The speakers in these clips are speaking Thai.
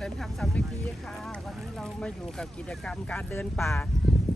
ริญธรรมสำนึกดีค่ะ วันนี้เรามาอยู่กับกิจกรรมการเดินป่า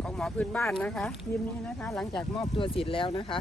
ของหมอพื้นบ้านนะคะทีมนี้นะคะ หลังจากมอบตัวสิทธิ์แล้วนะคะ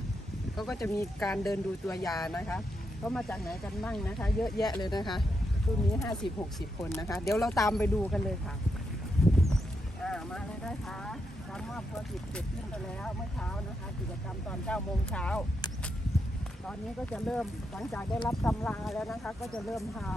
เขาก็จะมีการเดินดูตัวยานะคะเขามาจากไหนกันบ้างนะคะ เยอะแยะเลยนะคะรุ่นนี้50-60คนนะคะ เดี๋ยวเราตามไปดูกันเลยค่ะอ่ามาเลยนะคะการมอบตัวสิทธิ์เสร็จสิ้นไปแล้วเมื่อเช้านะคะ กิจกรรมตอน9โมงเช้าตอนนี้ก็จะเริ่มหลังจากได้รับตำราแล้วนะคะ ก็จะเริ่มพา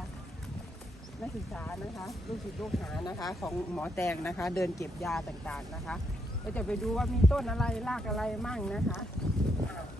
นักศึกษานะคะลูกศิษย์ลูกหานะคะ ของหมอแตงนะคะ เดินเก็บยาต่างๆนะคะ ก็จะไปดูว่ามีต้นอะไรรากอะไรมั่งนะคะ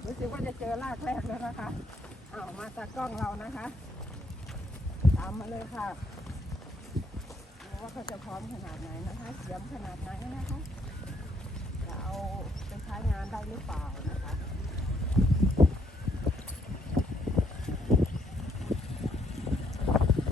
รู้สึกว่าจะเจอรากแรกแล้วนะคะเอามาตากล้องเรานะคะ ตามมาเลยค่ะดูว่าเขาจะพร้อมขนาดไหนนะคะเสียมขนาดไหนนะคะจะเอาไปใช้งานได้หรือเปล่านะคะ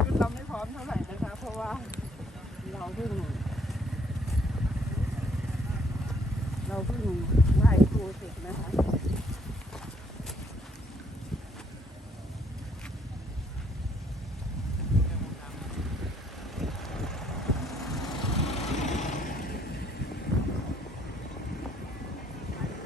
คือเราไม่พร้อมเท่าไหร่นะคะ เพราะว่า เราเพิ่งเราเพิ่งไหว้ครูเสร็จนะคะ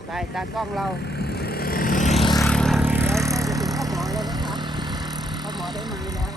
ไปตากล้องเราแล้วก็จะถึงพ่อหมอแล้วนะคะพ่อหมอได้มาแล้ว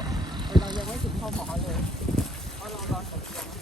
แต่เรายังไม่ถึงพ่อหมอเลยเพราะเรารอตกเตียงอยู่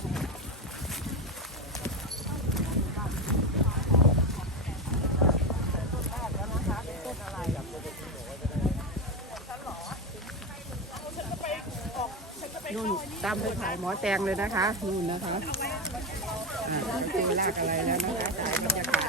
ต้นแรกแล้วนะคะเป็นต้นอะไร นู่นตามไปถ่ายหมอแตงเลยนะคะนู่นนะคะตีลากอะไรแล้วนะคะถ่ายบรรยากาศ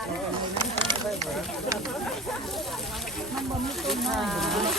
มันบนมีต้นไม้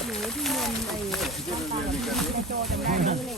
อยู่ที่เงินไอ้ตามไในโจจำได้เลย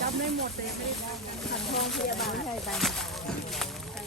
จำไม่หมดเลยขันทองพยาบาลไทยไป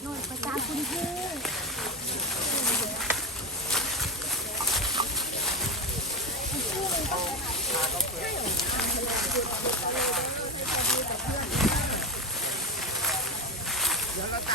นู่นประจานคุณผู้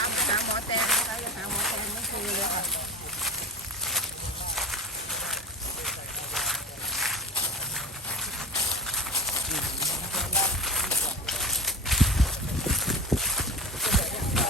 ามไปหาหมอแตงนะคะจะหาหมอแตงไม่เจอเลยค่ะ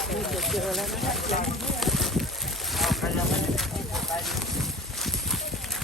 นี่เจอแล้วนะคะ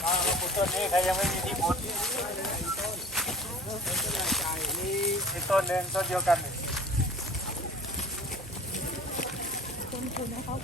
เอาเราปลูกต้นนี้ใครยังไม่มีที่ปลูกอีกต้นหนึ่งต้นเดียวกัน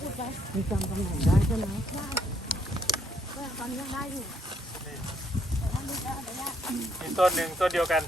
นี่มีจำตำแหน่งได้ใช่ไหมอีกต้นหนึ่งต้นเดียวกัน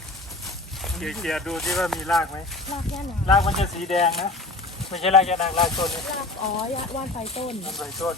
เกี่ยเกี่ยดูที่ว่ามีรากไหมรากแค่ไหนรากมันจะสีแดงนะไม่ใช่รากยานางรากต้นนี้รากอ๋อยะว่านไฟต้นมันใส่ต้น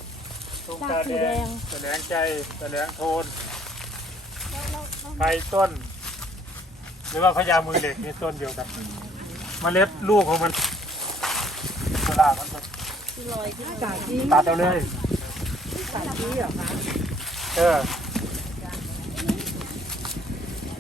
ตุ้งตารากสีแดแดงงแสลงใจแสลงโทนไฟต้น หรือว่าพญามือเหล็กนี่ต้นเดียวกันเมล็ดลูกของมันเวลามัน จะกาจี้ตัดเอาเลยกาจี้เหรอคะเออ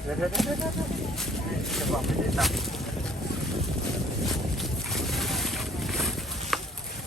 เดี๋ยวเดี๋ยวเดี๋ยวเดี๋ยวเดี๋ยวจะบอกไม่ได้ตัด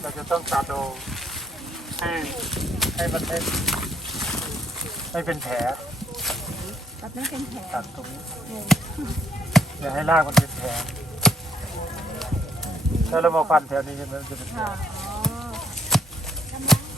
เราจะต้องตัดเอาให้ให้มันให้ให้เป็นแผลตัดไม่เป็นแผลตัดตรงนี้อย่าให้รากมันเป็นแผลถ้าเรามาฟันแถวนี้มันจะเป็นแผล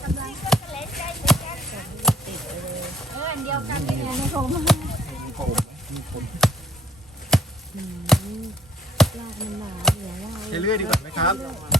เอออันเดียวกันเป็นไงไม่คมรากมันหนาเหลือว่าเรื่อยๆดีกว่าไหมครับ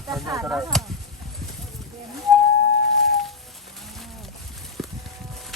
จะขาดแล้วค่ะ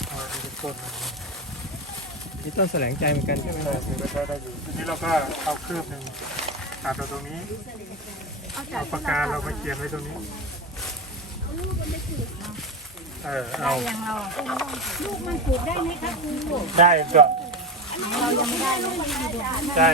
เอาไปเป็นต้นมันนี่ต้นแสลงใจเหมือนกันใช่ไหมเออถือว่าใช้ได้อยู่ทีนี้เราก็เอาคืบหนึ่งตัดเอาตรงนี้เอาปากกาเรามาเขียนไว้ตรงนี้ เออเอาอย่างเราลูกมันปลูกได้ไหมคะครูได้ก็เรายังไม่ได้เลยได้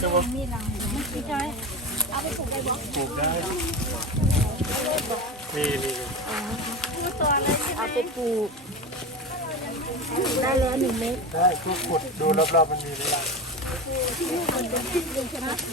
ก็ว่ามีรังพี่จอยเอาไปปลูกได้บ่ปลูกได้มีมีเอาไปปลูกได้แล้วหนึ่งเม็ดได้ทุกขุดดูรอบๆมันมีหรือยัง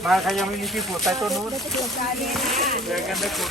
มาใครยังไม่มีที่ขูดใต้ต้นนู้นเดินกันไปขูด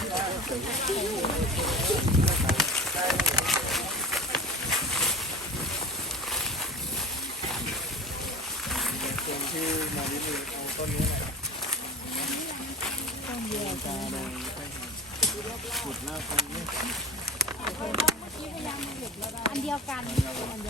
ตรงที่มาลิมีเอาต้นนี้หน่ต้นเดียวกันเดหน้าคนนี้อันเดียวกัน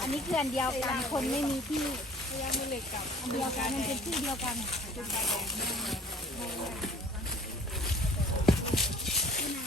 อันนี้คืออันเดียวกัน คนไม่มีที่ ยายามเหล็กกับอเดียวกันมันเป็นที่เดียวกัน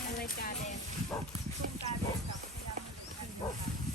อะไรกาแดงตุ้มกาแดงกับ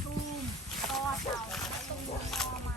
ตุ้มตอเต่าตุ้มมอ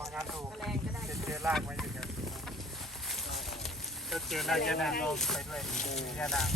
มางานถูกแรงก็ได้เจอลากไว้อยู่กันก็เจอลากยานางลงไปด้วยยานาง